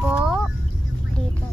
po. Dito.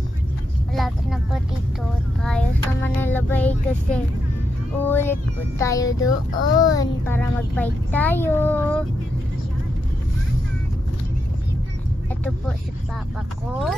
Malapit na po dito tayo sa Manila Bay kasi ulit po tayo doon para mag-bike tayo. Ito po si papa ko.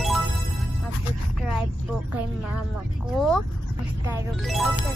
Mag-subscribe po kay mama ko. Mag-subscribe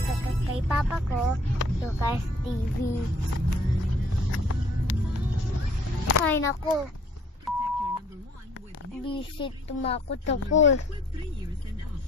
po kay papa ko. Lucas TV. Ay, naku. Visit tumakot ako.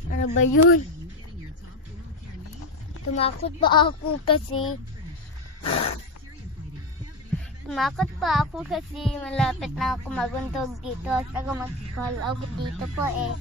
Ano ba yun? Tumakot pa ako kasi Tumakot pa ako kasi malapit na ako maguntog dito at ako mag-call out dito po eh.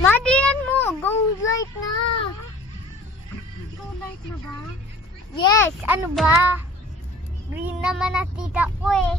Madiyan mo! Go light na! Light na ba? Yes! Ano ba? Green naman na tita ko eh.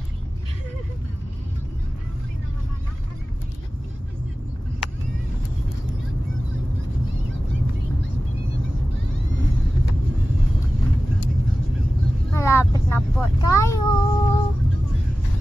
Malapit na po tayo.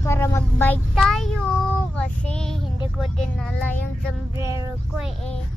Para mag-bike tayo. Kasi hindi ko dinala yung sombrero ko eh.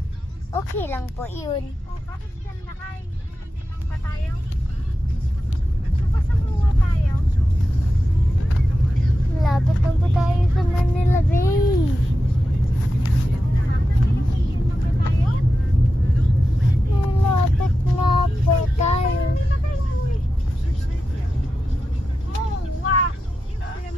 Okay lang po yun.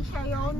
Asia yun.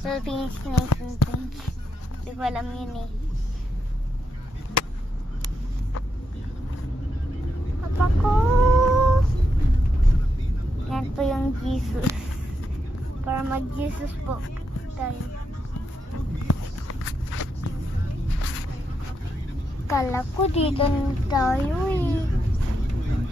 Philippines Nation Things. Hindi ko alam yun eh. Papa ko! Yan po yung Jesus. Para mag-Jesus po tayo. Kala ko dito tayo eh.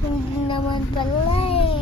Hindi naman pala eh.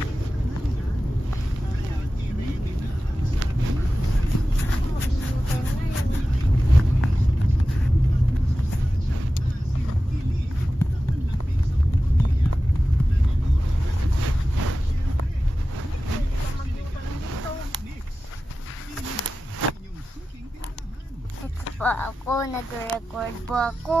Ito po ako, nag-record po ako.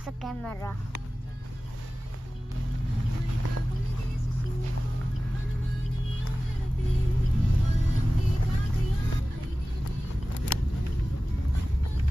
Sa camera.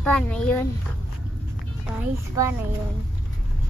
Paano yun? Guys, paano yun?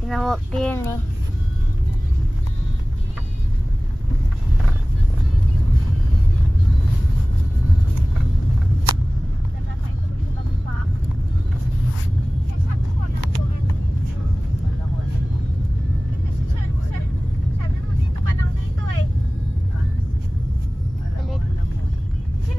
Tinawag ko yun eh.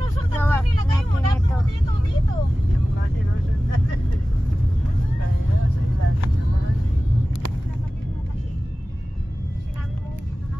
Sinusundan ko nilagay mo. Dapat mo ito. dito, dito.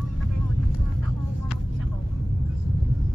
Nasabi mo mag-isa ko.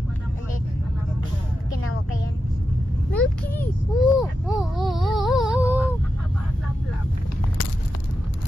Walang Ulit. alam ko. Ginawa ko yan. Milky! Oo! Oo! Oo! Oo!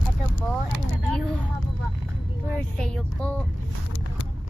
Ito po, Sa view. Hindi For sa'yo po.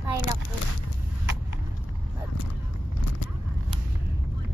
Ay, naku.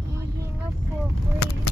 Hindi na po, please.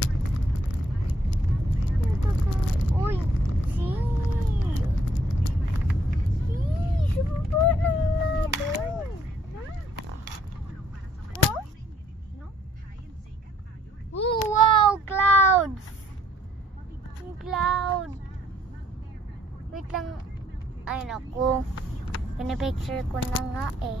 Pipicture ko na nga eh.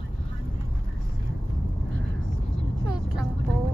Wait lang po.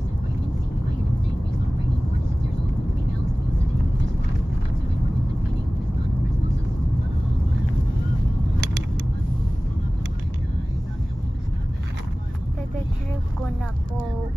Pipicture ko na po.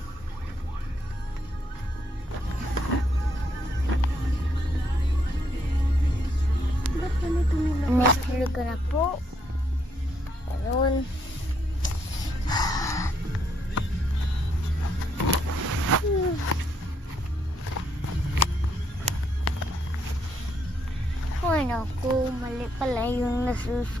Naku, mali pala yung nasus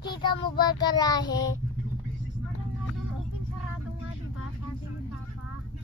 nakikita mo ba karahe?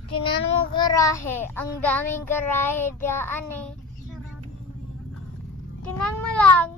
Tingnan mo karahe. Ang daming karahe dyan eh. Tingnan mo lang.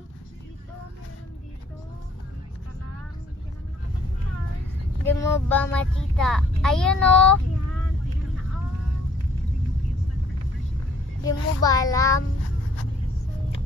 Hindi mo ba makita? Ayun na. Oh. Hindi mo ba alam?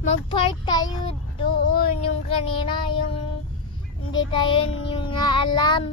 Mag-park tayo doon yung kanina, yung hindi tayo yung naalam.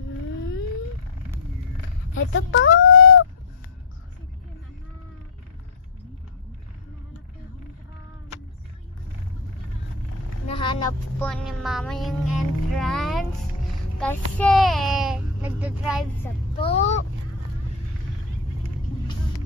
Hmm. Ito po! Nahanap po ni mama yung entrance kasi nagda-drive sa po.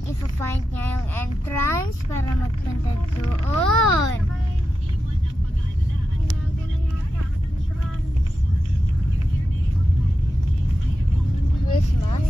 Ipa-find niya yung entrance para magpunta doon. Christmas?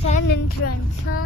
Saan entrance, ha?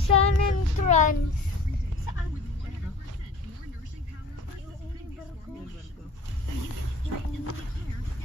Saan entrance?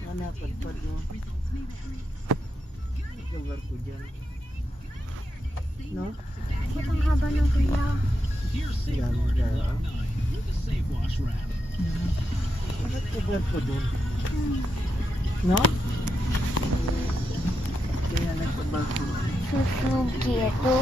Hanapad pa mo. Cover ko dyan. No? Ba't ang haba ng pila? Yan, yan. Bakit cover ko dun? No? Ko. Susugi ito.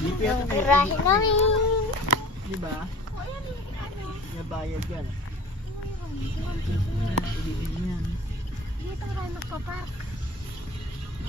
May garahe namin. Di ba? May bayad yan. Iliin yan. Dito tayo magpa-park.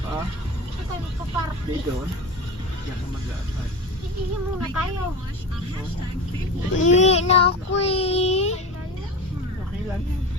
Ha? Dito tayo magpa-park. Dito? Diyan ka mag-aasal. Idihin muna tayo. Iwi na ako eh. Okay lang. Dito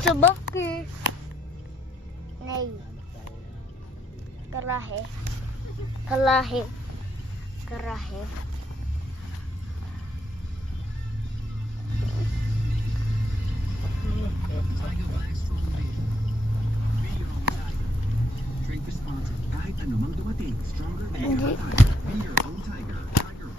sa baki. Nay, karahe. Kalahe. Karahe.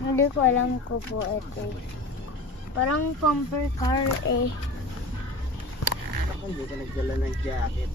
Hindi. ko alam ko po ito eh. Parang bumper car eh. Ako hindi ka nagdala ng jacket.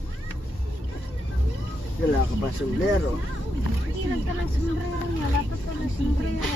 Dala ka pa sombrero. Ilan ka ng sombrero niya? Dapat ka ng sombrero.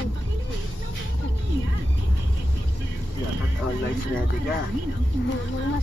Dapat online ready ka.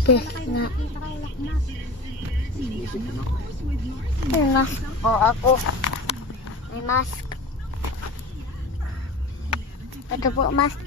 Yes, nga. Isip mo. May mask po ako. May mask. Ito po mask.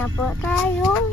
Na po tayo.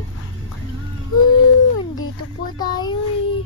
Uh, andito po tayo eh.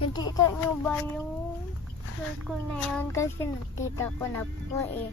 Nakita niyo ba yung circle na yun? Kasi nakita ko na po eh.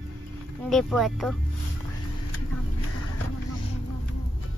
Hindi po ito.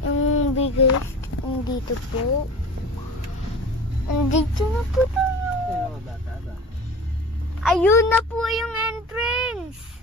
Yung biggest, dito po. Andito na po tayo. Ayun na po yung entrance.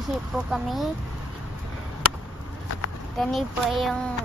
Ihi po kami. Kani po yung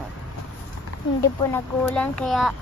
hindi po nagulan kaya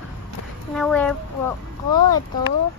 na-wear po ko ito.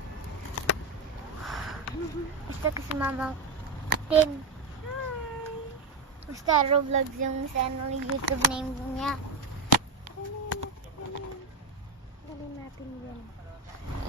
Basta kasi mama Tin. Basta Roblox yung ano, YouTube name niya. Dali natin yun.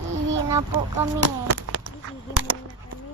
Ihi na po kami eh. Iihi muna kami.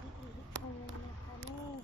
Iihi muna kami.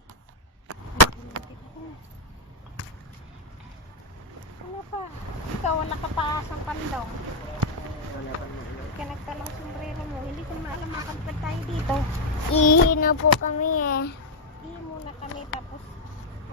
Ano pa? Ikaw wala ka. Wala pa naman. Ka nagtalang sombrero mo. Hindi ko maalam makalpad tayo dito. Ihi na po kami eh. Iihi muna kami tapos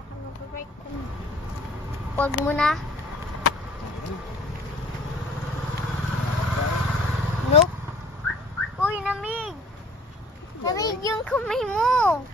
baka mag-break kami. Huwag mo na. Nope. Uy, namig. Namig yung kamay mo.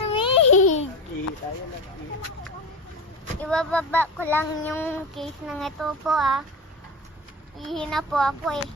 Namig. Ihi tayo lang. Ibababa ko lang yung case ng ito po ah. Ihina po ako eh.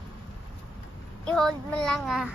I-hold mo lang ah.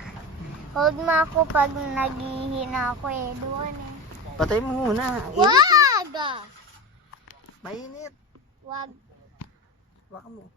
Hold mo ako pag naghihina ako eh. Doon eh. Patay mo muna. Init. Wag! Mainit. Wag. Baka mo.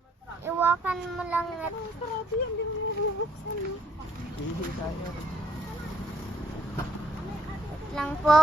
Iwakan mo lang at Grabe hindi mo nabubuksan. no? Ihi tayo. lang po.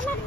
Thank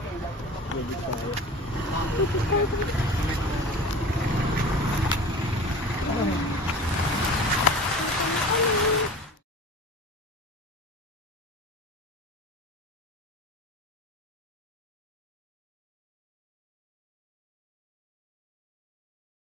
you.